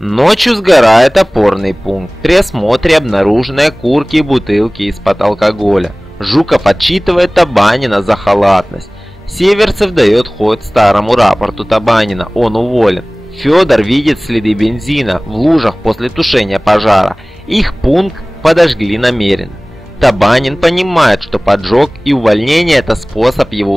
Ночью сгорает опорный пункт. При осмотре обнаружены окурки и бутылки из-под алкоголя. Жуков отчитывает Табанина за халатность. Северцев дает ход старому рапорту Табанина, он уволен. Федор видит следы бензина в лужах после тушения пожара. Их пункт подожгли намеренно. Табанин понимает, что поджог и увольнение – это способ его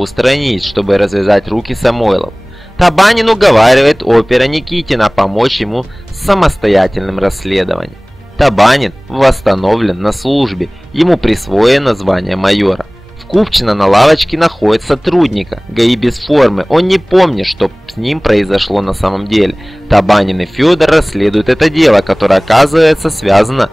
устранить, чтобы развязать руки Самойлов. Табанин уговаривает опера Никитина помочь ему с самостоятельным расследованием. Табанин восстановлен на службе, ему присвоено звание майора. В Купчино на лавочке находит сотрудника, ГАИ без формы, он не помнит, что с ним произошло на самом деле. Табанин и Федор расследуют это дело, которое оказывается связано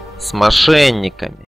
с мошенниками.